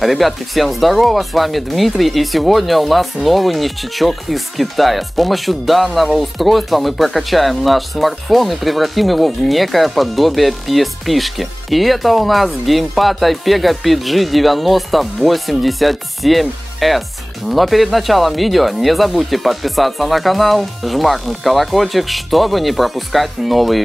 Ребятки, всем здорово, с вами Дмитрий и сегодня у нас новый ништячок из Китая. С помощью данного устройства мы прокачаем наш смартфон и превратим его в некое подобие PSP-шки. И это у нас геймпад iPega PG9087 S. Но перед началом видео не забудьте подписаться на канал, жмакнуть колокольчик, чтобы не пропускать новые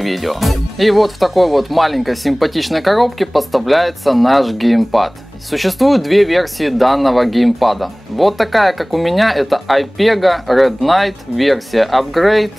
видео. И вот в такой вот маленькой симпатичной коробке поставляется наш геймпад. Существует две версии данного геймпада. Вот такая, как у меня, это iPega Red Knight, версия Upgrade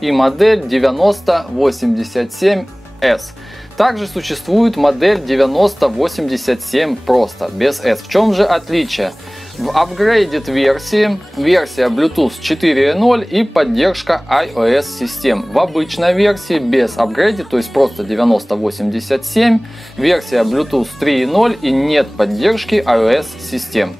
и модель 9087S. Также существует модель 9087 просто, без S. В чем же отличие? В Upgraded версии версия Bluetooth 4.0 и поддержка iOS систем. В обычной версии без Upgraded, то есть просто 9087, версия Bluetooth 3.0 и нет поддержки iOS систем.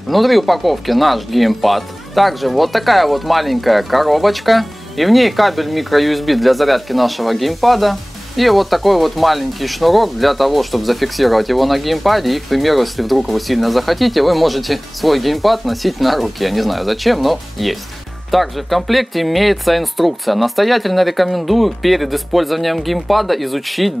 Внутри упаковки наш геймпад. Также вот такая вот маленькая коробочка. И в ней кабель micro-USB для зарядки нашего геймпада. И вот такой вот маленький шнурок для того, чтобы зафиксировать его на геймпаде. И, к примеру, если вдруг вы сильно захотите, вы можете свой геймпад носить на руке. Я не знаю зачем, но есть. Также в комплекте имеется инструкция. Настоятельно рекомендую перед использованием геймпада изучить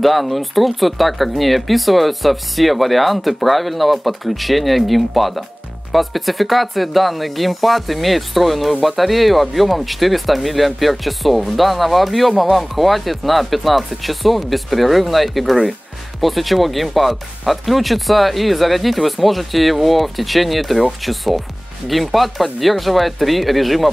данную инструкцию, так как в ней описываются все варианты правильного подключения геймпада. По спецификации данный геймпад имеет встроенную батарею объемом 400 мАч. Данного объема вам хватит на 15 часов беспрерывной игры. После чего геймпад отключится и зарядить вы сможете его в течение 3 часов. Геймпад поддерживает три режима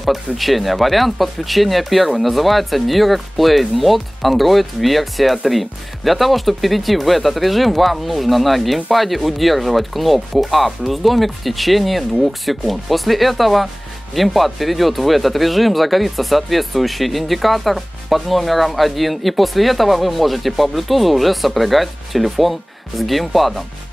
подключения. Вариант подключения первый называется Direct Play Mode Android версия 3. Для того, чтобы перейти в этот режим, вам нужно на геймпаде удерживать кнопку А плюс домик в течение 2 секунд. После этого геймпад перейдет в этот режим, загорится соответствующий индикатор под номером 1 и после этого вы можете по Bluetooth уже сопрягать телефон с геймпадом.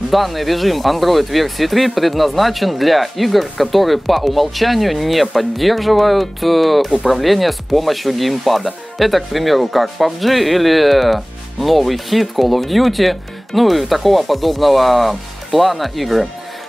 Данный режим Android версии 3 предназначен для игр, которые по умолчанию не поддерживают э, управление с помощью геймпада. Это, к примеру, как PUBG или новый хит Call of Duty, ну и такого подобного плана игры.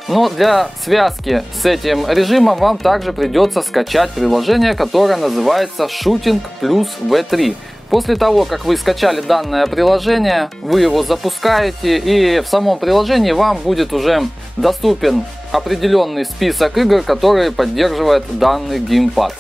Но для связки с этим режимом вам также придется скачать приложение, которое называется Shooting Plus V3. После того, как вы скачали данное приложение, вы его запускаете и в самом приложении вам будет уже доступен определенный список игр, которые поддерживает данный геймпад.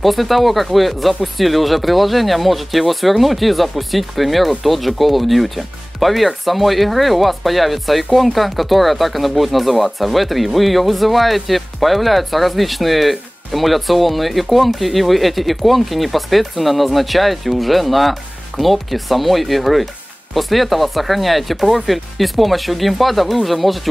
После того, как вы запустили уже приложение, можете его свернуть и запустить, к примеру, тот же Call of Duty. Поверх самой игры у вас появится иконка, которая так и будет называться V3. Вы ее вызываете, появляются различные эмуляционные иконки, и вы эти иконки непосредственно назначаете уже на кнопки самой игры. После этого сохраняете профиль и с помощью геймпада вы уже можете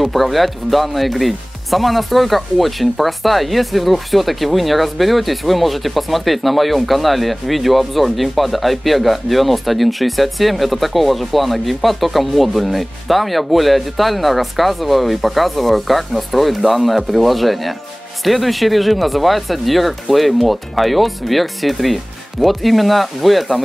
управлять в данной игре. Сама настройка очень простая. Если вдруг все-таки вы не разберетесь, вы можете посмотреть на моем канале видеообзор геймпада iPega 9167. Это такого же плана геймпад, только модульный. Там я более детально рассказываю и показываю, как настроить данное приложение. Следующий режим называется Direct Play Mode iOS версии 3. Вот именно в этом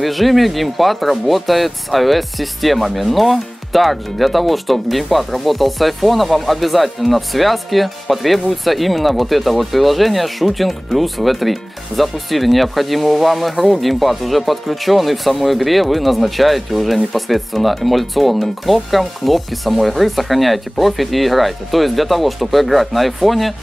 режиме геймпад работает с iOS системами, но также для того, чтобы геймпад работал с iPhone, вам обязательно в связке потребуется именно вот это вот приложение Shooting Plus V3. Запустили необходимую вам игру, геймпад уже подключен и в самой игре вы назначаете уже непосредственно эмуляционным кнопкам кнопки самой игры, сохраняете профиль и играете. То есть для того, чтобы играть на iPhone,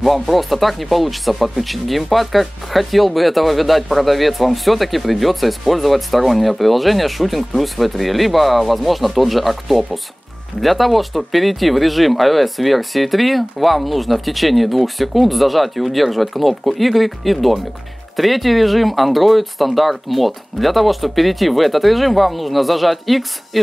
вам просто так не получится подключить геймпад, как хотел бы этого видать продавец, вам все-таки придется использовать стороннее приложение Shooting Plus V3, либо, возможно, тот же Octopus. Для того, чтобы перейти в режим iOS версии 3, вам нужно в течение 2 секунд зажать и удерживать кнопку Y и домик. Третий режим Android стандарт мод. Для того, чтобы перейти в этот режим, вам нужно зажать X и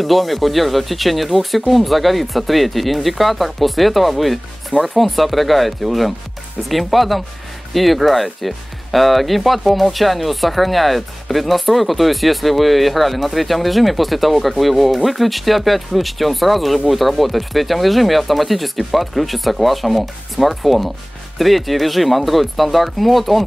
домик удерживать в течение 2 секунд, загорится третий индикатор. После этого вы смартфон сопрягаете уже с геймпадом и играете. Э, геймпад по умолчанию сохраняет преднастройку, то есть если вы играли на третьем режиме, после того как вы его выключите, опять включите, он сразу же будет работать в третьем режиме и автоматически подключится к вашему смартфону. Третий режим Android Standard Mode, он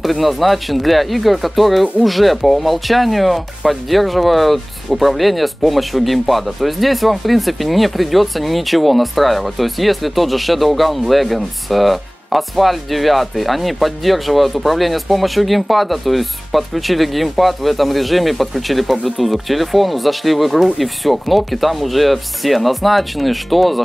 предназначен для игр, которые уже по умолчанию поддерживают управление с помощью геймпада. То есть здесь вам в принципе не придется ничего настраивать. То есть если тот же Shadowgun Legends, э, Асфальт 9, они поддерживают управление с помощью геймпада, то есть подключили геймпад в этом режиме, подключили по Bluetooth к телефону, зашли в игру и все, кнопки там уже все назначены, что за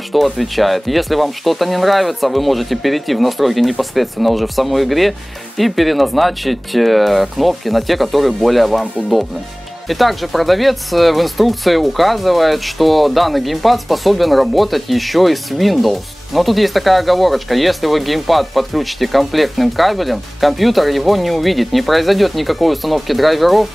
что отвечает. Если вам что-то не нравится, вы можете перейти в настройки непосредственно уже в самой игре и переназначить э, кнопки на те, которые более вам удобны. И также продавец э, в инструкции указывает, что данный геймпад способен работать еще и с Windows. Но тут есть такая оговорочка, если вы геймпад подключите комплектным кабелем, компьютер его не увидит, не произойдет никакой установки драйверов,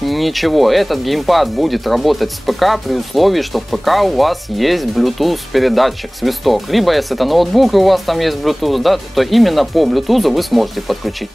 ничего. Этот геймпад будет работать с ПК при условии, что в ПК у вас есть Bluetooth передатчик, свисток. Либо если это ноутбук и у вас там есть Bluetooth, да, то именно по Bluetooth вы сможете подключить.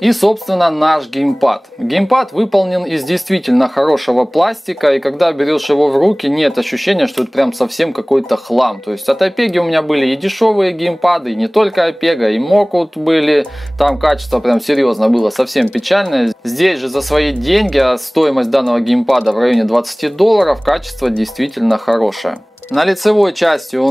И, собственно, наш геймпад. Геймпад выполнен из действительно хорошего пластика, и когда берешь его в руки, нет ощущения, что это прям совсем какой-то хлам. То есть от Опеги у меня были и дешевые геймпады, и не только Опега, и Мокут были. Там качество прям серьезно было совсем печальное. Здесь же за свои деньги, а стоимость данного геймпада в районе 20 долларов, качество действительно хорошее. На лицевой части у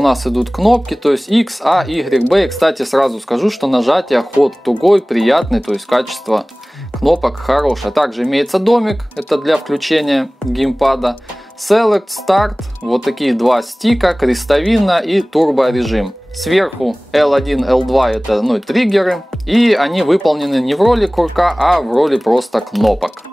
нас идут кнопки, то есть X, A, Y, B. И, кстати, сразу скажу, что нажатие ход тугой, приятный, то есть качество кнопок хорошее. Также имеется домик, это для включения геймпада. Select, Start, вот такие два стика, крестовина и турбо режим. Сверху L1, L2 это ну, триггеры, и они выполнены не в роли курка, а в роли просто кнопок.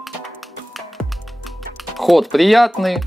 Ход приятный,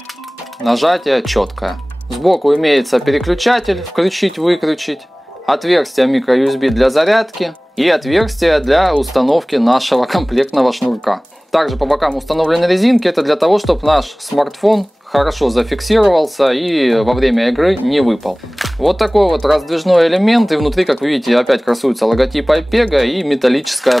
нажатие четкое. Сбоку имеется переключатель включить-выключить, отверстие microUSB для зарядки и отверстие для установки нашего комплектного шнурка. Также по бокам установлены резинки, это для того, чтобы наш смартфон хорошо зафиксировался и во время игры не выпал. Вот такой вот раздвижной элемент и внутри, как вы видите, опять красуется логотип iPega и металлическая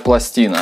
пластина.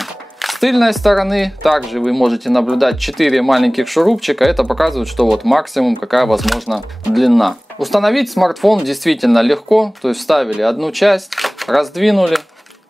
Тыльной стороны также вы можете наблюдать 4 маленьких шурупчика. Это показывает, что вот максимум какая возможна длина. Установить смартфон действительно легко. То есть вставили одну часть, раздвинули,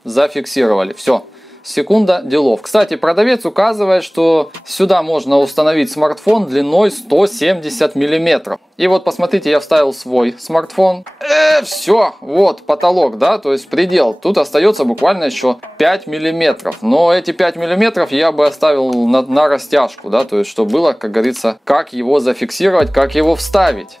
зафиксировали. Все секунда делов. Кстати, продавец указывает, что сюда можно установить смартфон длиной 170 миллиметров. И вот посмотрите, я вставил свой смартфон. Э, все, вот потолок, да, то есть предел. Тут остается буквально еще 5 миллиметров. Но эти 5 миллиметров я бы оставил на, на растяжку, да, то есть чтобы было, как говорится, как его зафиксировать, как его вставить.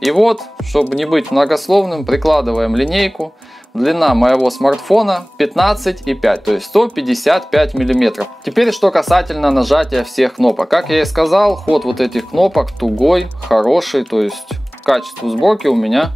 И вот, чтобы не быть многословным, прикладываем линейку. Длина моего смартфона 15,5, то есть 155 миллиметров. Теперь что касательно нажатия всех кнопок. Как я и сказал, ход вот этих кнопок тугой, хороший, то есть качество сборки у меня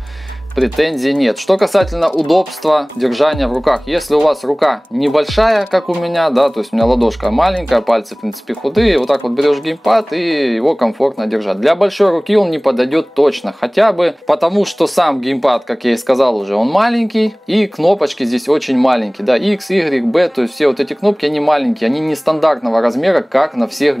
претензий нет. Что касательно удобства держания в руках. Если у вас рука небольшая, как у меня, да, то есть у меня ладошка маленькая, пальцы в принципе худые, вот так вот берешь геймпад и его комфортно держать. Для большой руки он не подойдет точно, хотя бы потому, что сам геймпад, как я и сказал уже, он маленький и кнопочки здесь очень маленькие, да, X, Y, B, то есть все вот эти кнопки, они маленькие, они не стандартного размера, как на всех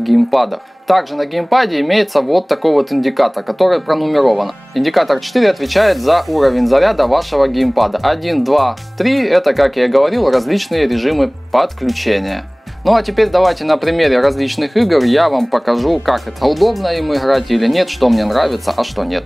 геймпадах. Также на геймпаде имеется вот такой вот индикатор, который пронумерован. Индикатор 4 отвечает за уровень заряда вашего геймпада. 1, 2, 3 это, как я и говорил, различные режимы подключения. Ну а теперь давайте на примере различных игр я вам покажу, как это удобно им играть или нет, что мне нравится, а что нет.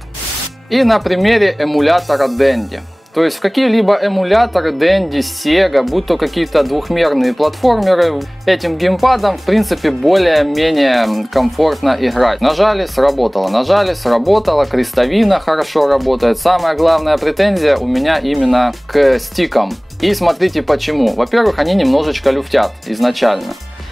И на примере эмулятора Dendy. То есть в какие-либо эмуляторы Dendy, Sega, будь то какие-то двухмерные платформеры, этим геймпадом в принципе более-менее комфортно играть. Нажали, сработало, нажали, сработало, крестовина хорошо работает. Самая главная претензия у меня именно к стикам. И смотрите почему. Во-первых, они немножечко люфтят изначально.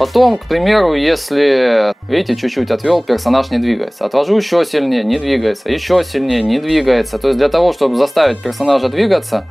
Потом, к примеру, если, видите, чуть-чуть отвел, персонаж не двигается. Отвожу еще сильнее, не двигается. Еще сильнее, не двигается. То есть для того, чтобы заставить персонажа двигаться,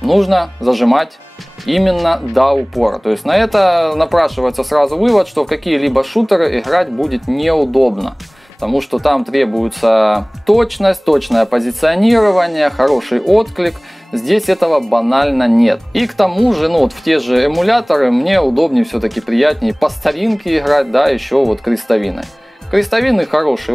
нужно зажимать именно до упора. То есть на это напрашивается сразу вывод, что в какие-либо шутеры играть будет неудобно. Потому что там требуется точность, точное позиционирование, хороший отклик – Здесь этого банально нет. И к тому же, ну вот в те же эмуляторы мне удобнее все-таки приятнее по старинке играть, да, еще вот крестовиной. Крестовины хороший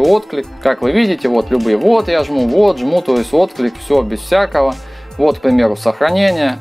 отклик, как вы видите, вот любые, вот я жму, вот жму, то есть отклик, все без всякого. Вот, к примеру, сохранение.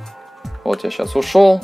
Вот я сейчас ушел,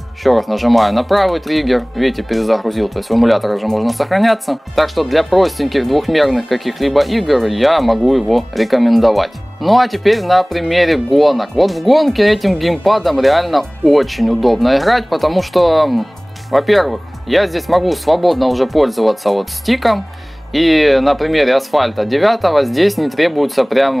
Еще раз нажимаю на правый триггер. Видите, перезагрузил. То есть в эмуляторе уже можно сохраняться. Так что для простеньких двухмерных каких-либо игр я могу его рекомендовать. Ну а теперь на примере гонок. Вот в гонке этим геймпадом реально очень удобно играть, потому что, во-первых, я здесь могу свободно уже пользоваться вот стиком. И на примере асфальта 9 здесь не требуется прям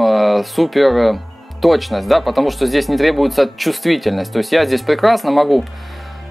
э, супер э, точность, да, потому что здесь не требуется чувствительность. То есть я здесь прекрасно могу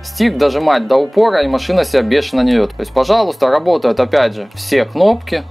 стик дожимать до упора, и машина себя бешено не идет. То есть, пожалуйста, работают опять же все кнопки.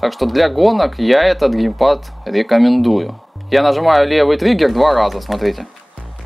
Так что для гонок я этот геймпад рекомендую. Я нажимаю левый триггер два раза, смотрите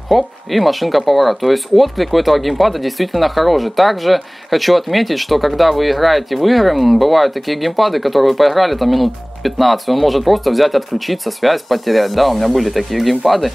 хоп, и машинка поворот. То есть отклик у этого геймпада действительно хороший. Также хочу отметить, что когда вы играете в игры, бывают такие геймпады, которые вы поиграли там минут 15, он может просто взять, отключиться, связь потерять. Да, у меня были такие геймпады.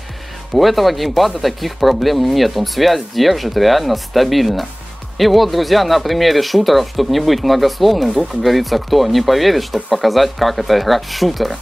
У этого геймпада таких проблем нет, он связь держит реально стабильно. И вот, друзья, на примере шутеров, чтобы не быть многословным, вдруг, как говорится, кто не поверит, чтобы показать, как это играть в шутеры.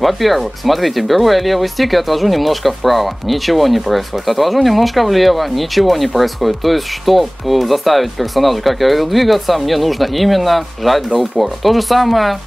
Во-первых, смотрите, беру я левый стик и отвожу немножко вправо. Ничего не происходит. Отвожу немножко влево. Ничего не происходит. То есть, чтобы заставить персонажа, как я говорил, двигаться, мне нужно именно жать до упора. То же самое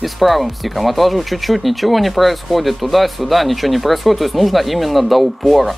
и с правым стиком. Отвожу чуть-чуть, ничего не происходит. Туда-сюда, ничего не происходит. То есть, нужно именно до упора.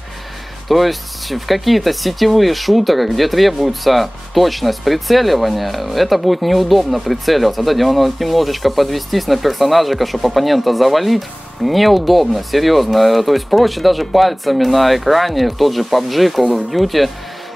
То есть в какие-то сетевые шутеры, где требуется точность прицеливания, это будет неудобно прицеливаться, да, где надо немножечко подвестись на персонажика, чтобы оппонента завалить, неудобно, серьезно. То есть проще даже пальцами на экране, в тот же PUBG, Call of Duty,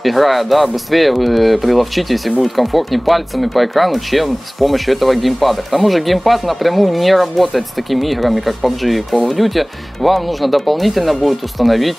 играя, да, быстрее вы приловчитесь и будет комфортнее пальцами по экрану, чем с помощью этого геймпада. К тому же геймпад напрямую не работает с такими играми, как PUBG и Call of Duty. Вам нужно дополнительно будет установить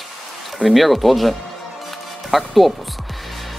к примеру, тот же Octopus.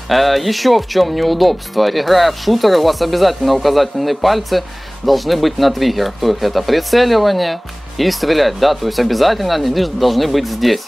Э, еще в чем неудобство. Играя в шутеры, у вас обязательно указательные пальцы должны быть на триггерах. То есть это прицеливание и стрелять. Да, то есть обязательно они должны быть здесь.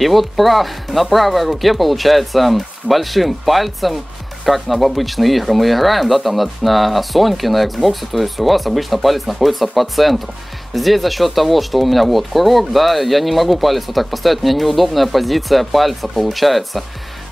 И вот прав, на правой руке получается большим пальцем, как на обычные игры мы играем, да, там на, на Sony, на Xbox, то есть у вас обычно палец находится по центру. Здесь за счет того, что у меня вот курок, да, я не могу палец вот так поставить, у меня неудобная позиция пальца получается.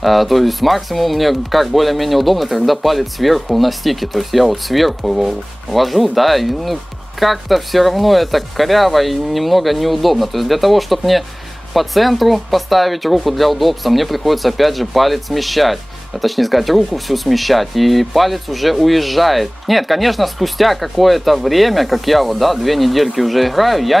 А, то есть максимум мне как более-менее удобно, это когда палец сверху на стике, то есть я вот сверху его вожу, да, и ну, как-то все равно это коряво и немного неудобно. То есть для того, чтобы мне по центру поставить руку для удобства, мне приходится опять же палец смещать. А точнее сказать, руку всю смещать, и палец уже уезжает. Нет, конечно, спустя какое-то время, как я вот, да, две недельки уже играю, я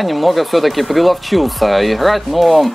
немного все-таки приловчился играть, но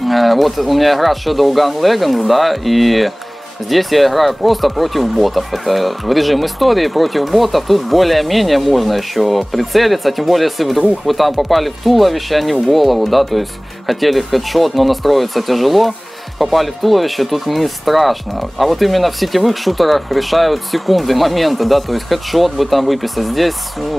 э, вот у меня игра Shadow Gun Legends, да, и Здесь я играю просто против ботов. Это в режим истории против ботов. Тут более-менее можно еще прицелиться. Тем более, если вдруг вы там попали в туловище, а не в голову, да, то есть хотели хедшот, но настроиться тяжело попали в туловище, тут не страшно. А вот именно в сетевых шутерах решают секунды, моменты, да, то есть хедшот бы там выписать. Здесь ну,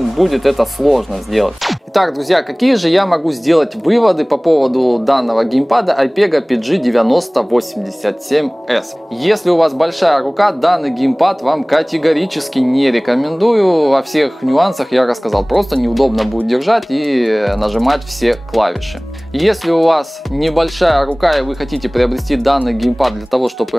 будет это сложно сделать. Итак, друзья, какие же я могу сделать выводы по поводу данного геймпада iPega PG9087S? Если у вас большая рука, данный геймпад вам категорически не рекомендую. Во всех нюансах я рассказал. Просто неудобно будет держать и нажимать все клавиши. Если у вас небольшая рука и вы хотите приобрести данный геймпад для того, чтобы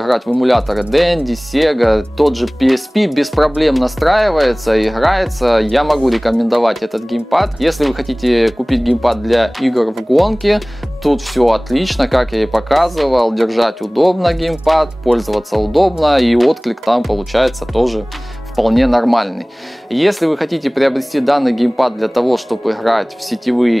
играть в эмуляторы Dendy, Sega, тот же PSP, без проблем настраивается, играется, я могу рекомендовать этот геймпад. Если вы хотите купить геймпад для игр в гонке, тут все отлично, как я и показывал, держать удобно геймпад, пользоваться удобно и отклик там получается тоже вполне нормальный. Если вы хотите приобрести данный геймпад для того, чтобы играть в сетевые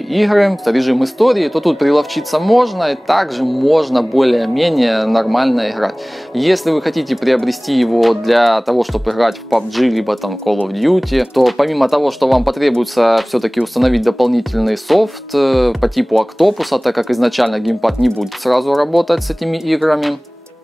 игры, в режим истории, то тут приловчиться можно и также можно более-менее нормально играть. Если вы хотите приобрести его для того, чтобы играть в PUBG, либо там Call of Duty, то помимо того, что вам потребуется все-таки установить дополнительный софт э, по типу Octopus, так как изначально геймпад не будет сразу работать с этими играми,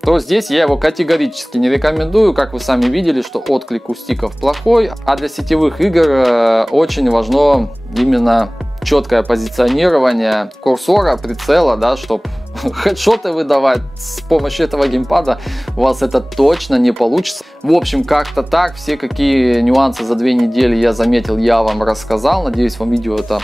то здесь я его категорически не рекомендую. Как вы сами видели, что отклик у стиков плохой, а для сетевых игр э, очень важно именно четкое позиционирование курсора, прицела, да, чтобы хедшоты выдавать с помощью этого геймпада у вас это точно не получится. В общем, как-то так, все какие нюансы за две недели я заметил, я вам рассказал. Надеюсь, вам видео это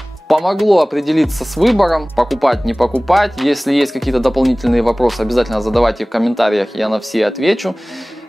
помогло определиться с выбором, покупать, не покупать. Если есть какие-то дополнительные вопросы, обязательно задавайте в комментариях, я на все отвечу.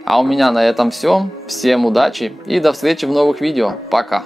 А у меня на этом все. Всем удачи и до встречи в новых видео. Пока.